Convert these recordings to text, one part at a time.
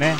ね。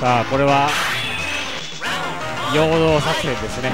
さあこれは陽動作戦ですね。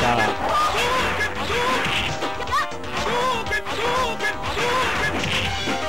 さあ。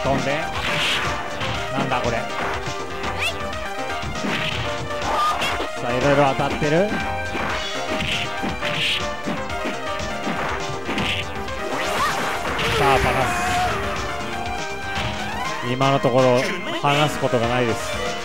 飛んで。なんだこれ。さあいろいろ当たってる。さあパラス今のところ話すことがないです。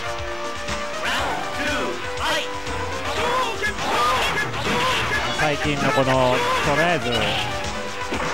最近のこのとりあえず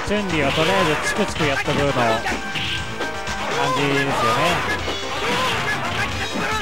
チュンリーはとりあえずチクチクやっとくの感じですよね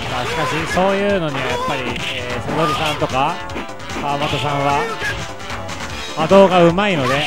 さあしかしそういうのにはやっぱり、えー、さんとか川本さんは波動がうまいので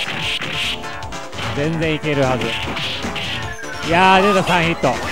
全然いけるはずいやー出た3ヒット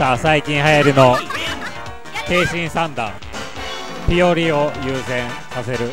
さあ最近流行りの挺身三段ピオリを優先させる。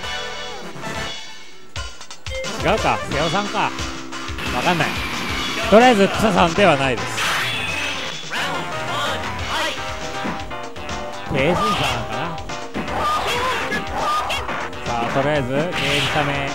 違うか瀬尾さんか。わかんない。とりあえず草さんではないです。挺身さんかな。さあとりあえずゲージため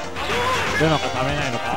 るのかためないのか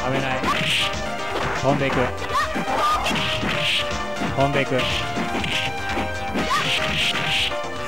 ためない。飛んでいく。飛んでいく。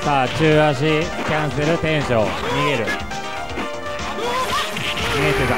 さあ中足キャンセルテンション。逃げる。逃げてた。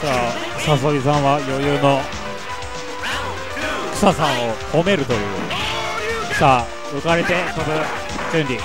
さあさそりさんは余裕の草さんを褒めるという。さあ浮かれて飛ぶチュンリー。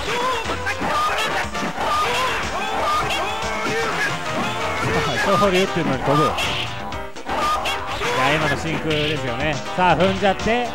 っていうのに飛ぶいや今の真空ですよね。さあ踏んじゃって。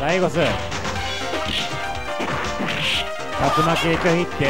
ダイゴス。竜巻影響ヒって。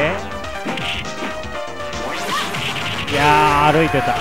いや歩いてた。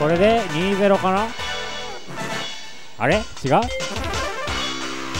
これで2-0かな？あれ？違う ?3?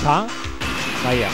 まあいいや。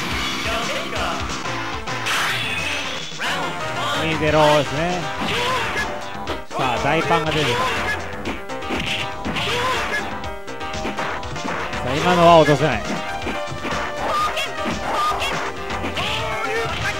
2-0ですねさあ大パンが出てきた。さあ今のは落とせない。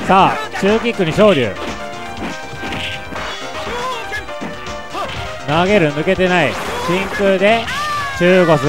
さあ中キックに昇竜投げる抜けてない。真空で中ゴス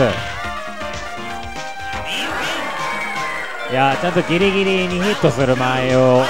いやちゃんとギリギリにヒットする前を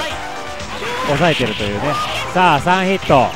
抑えてるというね。さあ3ヒット。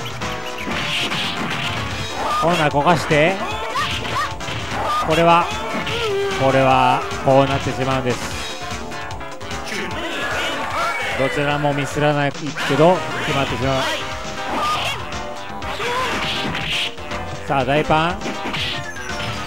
コーナー焦がして。これはこれはこうなってしまうんです。どちらもミスらないけど決まってしまう。さあ大パン。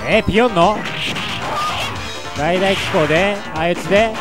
えー、ピヨンの？大々機構で相打ちで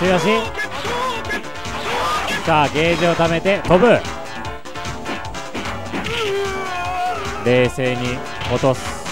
中足さあゲージを貯めて飛ぶ。冷静に落とす。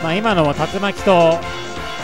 まあ今のも竜巻と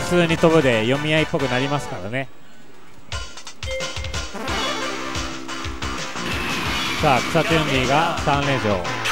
普通に飛ぶで読み合いっぽくなりますからね。さあ草チュンリーが3連勝。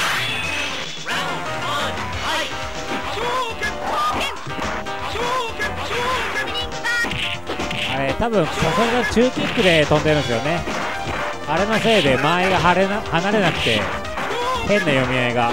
多分さすが中キックで飛んでるんですよね。あれのせいで間合いが離れな離れなくて変な読み合いが。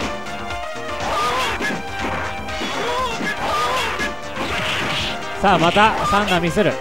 さあまたサンダーミスる。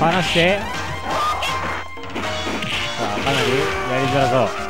離して。さあかなりやりづらそう。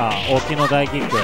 さあ大きの大キック。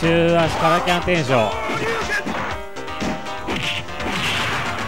中足からキャンテンション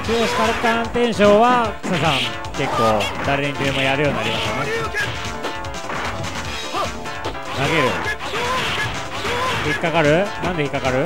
中足からキャンテンションは草さん結構誰にでもやるようになりましたね。投げる。引っかかる？なんで引っかかる？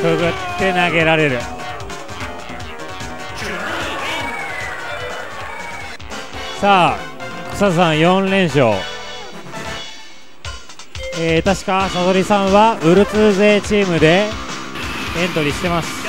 くぐって投げられる。さあ草さん4連勝。えー、確かさそりさんはウルツー勢チームでエントリーしてます。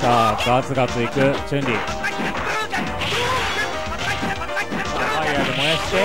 さあガツガツいくチュンリー。ファイヤーで燃やして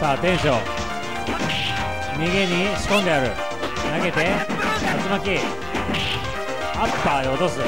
さあテンション。逃げに仕込んである。投げて竜巻。アッパーで落とすいや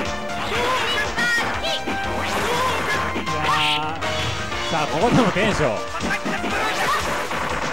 さあここでもテンション。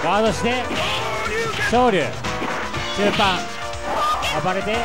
ガードして昇竜中盤。暴れて。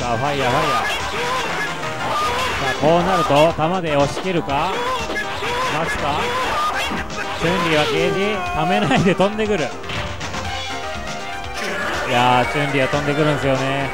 さあファイヤーファイヤー。さあこうなると弾で押し切るか？待つか？チュンリーはゲージためないで飛んでくる。やーチュンリーは飛んでくるんですよね。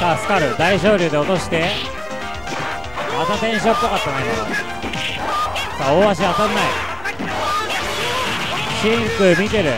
さあスカル大昇竜で落として。またテンションっぽかったねさあ大足当たんない。シンク見てる。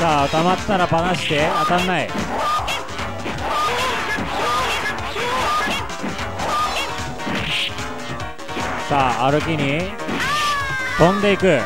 さあ溜まったらパナして当たんない。さあ歩きに。飛んでいく。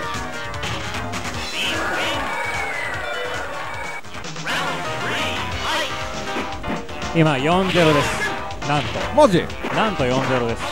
今4-0です。なんと。マジ？なんと4-0です。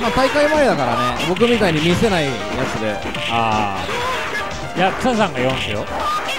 まあ大会前だからね。僕みたいに見せないやつで。ああいや草さんが4ですよ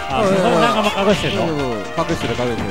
あうんそれなんかも隠してるの？隠してる隠してる。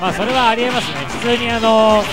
まあそれはありえますね。普通にあの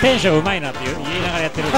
テンションうまいなって言いながらやってる い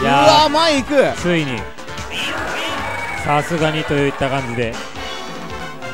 うやわ前行く。ーついに。さすがにといった感じで。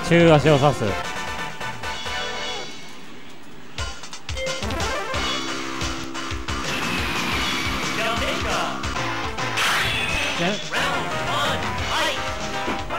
中足を刺す。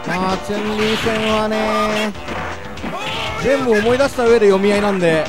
まあチェンリー戦はね全部思い出した上で読み合いなんで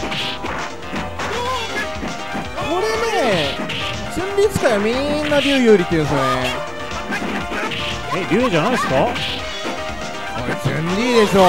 チェンリー使いはみんな竜有利って言うんですよね。え竜じゃないですか？これチェンリーでしょ。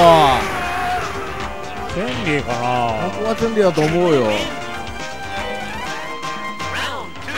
チェンリーかな。ここはチェンリーだと思うよ。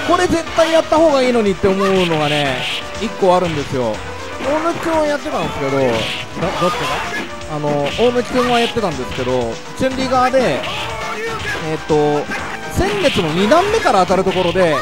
これ絶対やった方がいいのにって思うのがね1個あるんですよ。大貫君はやってたんですけどどどっちあの大貫君はやってたんですけどチェンリー側でえっ、と先月の2段目から当たるところで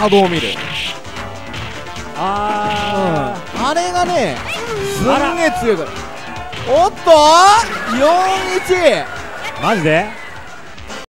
波動を見る。があうん。あれがねすんげえ強いから。おっと41ー、マジで？